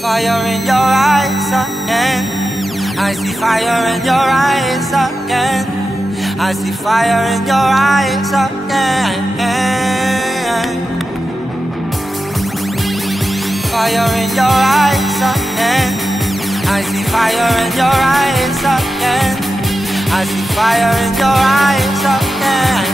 fire in your eyes again. I see fire in your eyes again. I see fire in your eyes again. Fire in your eyes again. I see fire in your eyes again. I see fire in your eyes again.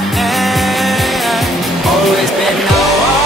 Always been known.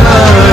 Oh.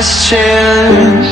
Chance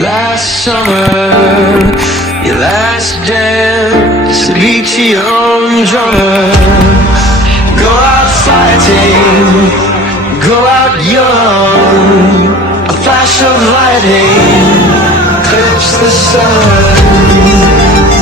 last summer, your last dance to beat your own drummer. Go out fighting, go out young. A flash of lightning clips the sun.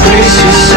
Brace yourself.